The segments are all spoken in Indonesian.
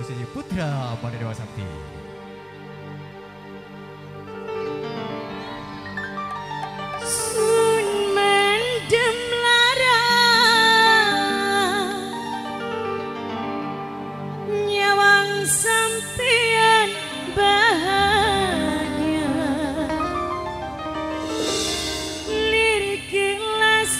musisi Putra pada Dewa Sakti.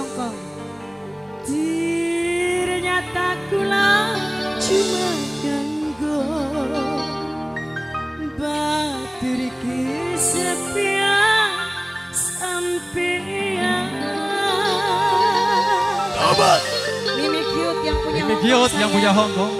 Hongkong Ternyata kula cuma ganggu Batur kesepian sampean. Obat. Mimi cute yang punya Mimi yang punya Hongkong.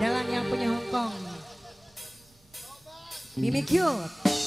Yang punya Hongkong Mimi cute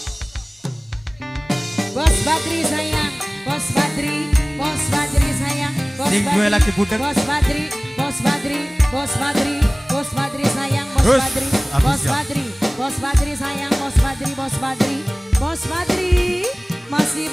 Bos Badri sayang Bos Badri Bos Badri sayang Bos Sing Badri dua laki budak. Bos Badri Bos Badri Bos Badri Bos Badri sayang Bos Terus, Badri Bos ya. Badri Bos Badri sayang Bos Badri Bos Badri Bos Badri Masih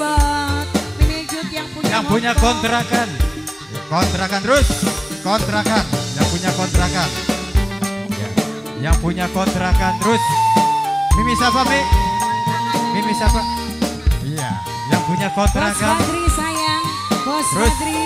Mimi cute yang punya Yang punya kontrakan. Kontrakan terus. Kontrakan. Yang punya kontrakan. Ya. Yang punya kontrakan terus. Mimi siapa, Mi? Mimi siapa? Yang punya Bos kontrakan. Badri sayang Bos Terus, Badri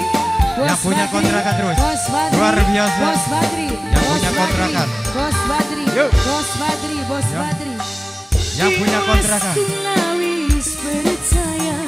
Bos yang punya Badri, kontrakan terus. Bos Badri Luar biasa. Bos Badri Yang Bos punya Badri, kontrakan. Bos Badri Yuk. Bos Badri Bos Ya. Badri Yang punya kontrakan.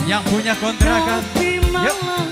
Yang punya kontrakan. Yuk.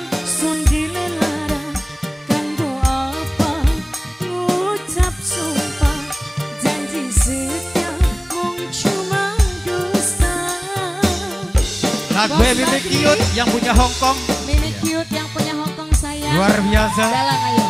Lagu Bos Mimi. Cute yang punya Hongkong. Mimi cute yang punya Hongkong sayang Luar biasa. Jalan ayo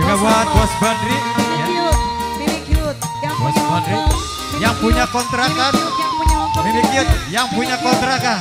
Juga buat. Bos Badri. Mimi cute Mimi cute Yang punya. Hongkong Mimi Yang punya kontrakan. Mimi cute yang punya kontrakan.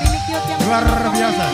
Luar biasa.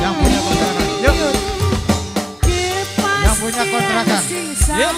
Yang punya kontrakan. Yuk. Yang punya kontrakan. Yuk.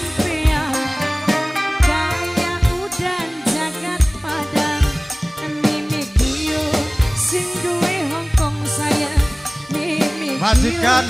Majikan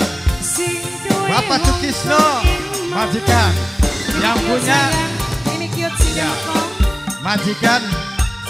Bapak Sukisno. Majikan yang punya Ya. Majikan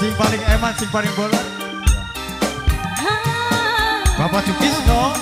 sing paling eman sing paling bolot. Bapak Cukisno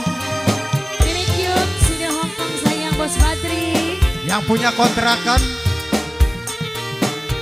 Mimi cute sing di Hongkong sayang Bos Badri yang punya kontrakan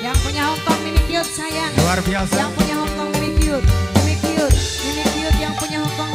Yang punya Hongkong Mimi cute sayang luar biasa. Yang punya Hongkong Mimi cute Mimi cute Mimi cute yang punya Hongkong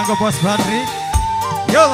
Ganggu Bos Badri. Yo.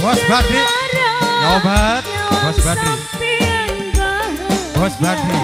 Bos Badri. Obat. Bos Badri. Bos Badri.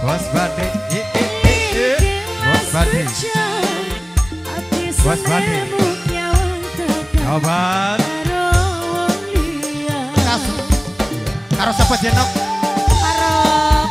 Bos Badri. Bos Badri. Bos Badri. Obat. Kasu. Karo siapa jenok? Karo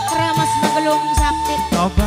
keramas magelung sakit Obat.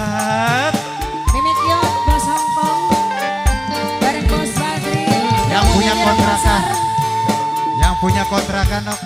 Kontrakan nok.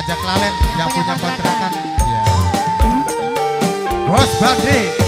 Ajak lalen yang, punya kontrakan. Iya. Bos Badri.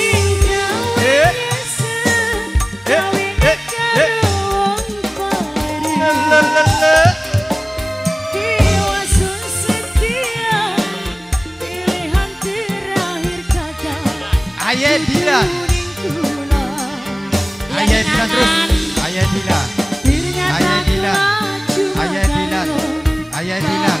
Aye Dilan.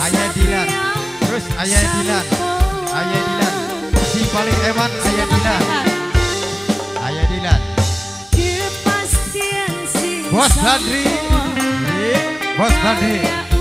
Aye Dilan. Terus Aye Dilan. Aye Dilan. Si paling eman Aye Dilan. Aye Dilan. Bos Badri. Bos Badri.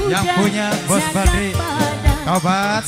Yang punya Bos Badri. Tobat.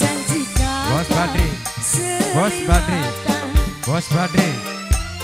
Bos Badri. Bos Badri. Bos Badri.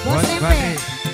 Bos Badri.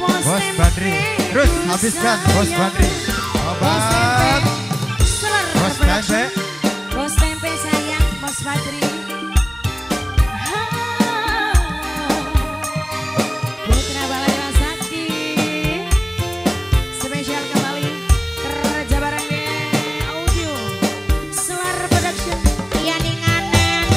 Bos Badri. Terus habiskan Bos Badri. Tobat. Badri. Bos tempe sayang, Bos Badri.